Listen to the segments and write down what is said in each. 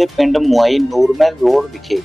ਦੇ ਪਿੰਡ ਮੁਆਈ ਨੂਰਮਹਿਲ ਰੋਡ ਵਿਖੇ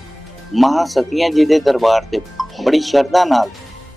ਮਹਾ ਸਤੀਆਂ ਜੀ ਦੇ ਦਰਬਾਰ ਤੇ ਬੜੀ ਸ਼ਰਧਾ ਨਾਲ,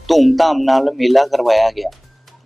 ਧੂਮਧਾਮ ਨਾਲ ਮੇਲਾ ਕਰਵਾਇਆ ਗਿਆ।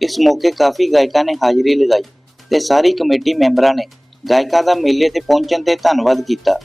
ਇਸ ਮੌਕੇ ਕਾਫੀ ਗਾਇਕਾਂ ਨੇ ਹਾਜ਼ਰੀ ਲਗਾਈ ਤੇ ਸਾਰੀ ਕਮੇਟੀ ਮੈਂਬਰਾਂ ਨੇ ਗਾਇਕਾਂ ਦਾ ਮੇਲੇ ਤੇ ਪਹੁੰਚਣ ਤੇ ਧੰਨਵਾਦ ਕੀਤਾ।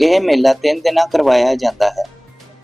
ਇਹ ਮੇਲਾ 3 ਦਿਨਾਂ ਕਰਵਾਇਆ ਜਾਂਦਾ ਹੈ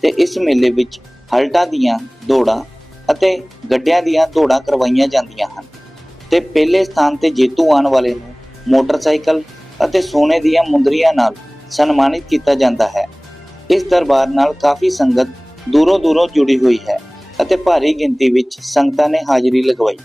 ਤੇ ਇਸ ਮੇਲੇ ਵਿੱਚ ਹਲਟਾਂ ਦੀਆਂ ਦੌੜਾਂ ਅਤੇ ਗੱਡਿਆਂ ਦੀਆਂ ਦੌੜਾਂ ਕਰਵਾਈਆਂ ਜਾਂਦੀਆਂ ਹਨ ਤੇ ਪਹਿਲੇ ਸਥਾਨ ਤੇ ਜੇਤੂ ਆਉਣ ਵਾਲੇ ਨੂੰ ਮੋਟਰਸਾਈਕਲ ਅਤੇ ਸੋਨੇ ਦੀਆਂ ਮੁੰਦਰੀਆਂ ਨਾਲ ਸਨਮਾਨਿਤ ਕੀਤਾ ਜਾਂਦਾ ਹੈ। ਇਸ ਦਰਬਾਰ ਨਾਲ ਕਾਫੀ ਸੰਗਤ ਦੂਰੋਂ ਦੂਰੋਂ ਜੁੜੀ ਹੋਈ ਹੈ ਅਤੇ ਭਾਰੀ ਗਿਣਤੀ ਵਿੱਚ ਸੰਗਤਾਂ ਨੇ ਹਾਜ਼ਰੀ ਲਗਵਾਈ।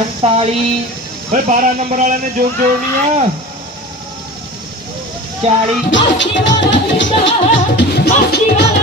48 ਓਏ 12 ਨੰਬਰ ਵਾਲਿਆਂ ਨੇ ਜੋਰ ਜੋੜਨੀ ਆ। 40 ਮਾਸੀ ਵਾਲਾ ਗੀਤਾ ਮਾਸੀ ਵਾਲਾ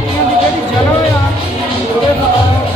ਮਹਾ ਦੀ ਜਿਹੜੀ ਜਗ੍ਹਾ ਆ, ਉਹਦੇ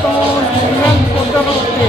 ਤੋਂ ਨੂਰਮਹਿਲ ਪੁੱਜਣ ਉੱਤੇ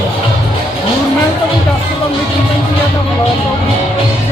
ਨੂਰਮਹਿਲ ਤੋਂ ਵੀ 10 ਕਿਲੋਮੀਟਰ ਪੈਂਦੀ ਹੈ ਤਾਂ ਬਲੌਰ ਤੋਂ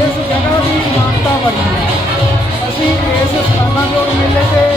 ਇਸ ਜਗ੍ਹਾ ਦੀ ਮਾਨਤਾ ਬੜੀ ਹੈ। ਅਸੀਂ ਇਸ ਸਥਾਨਾਂ ਜੋੜ ਮੇਲੇ ਤੇ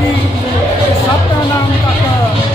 ਦੀ ਸਭ ਦਾ ਨਾਮ ਤੱਕ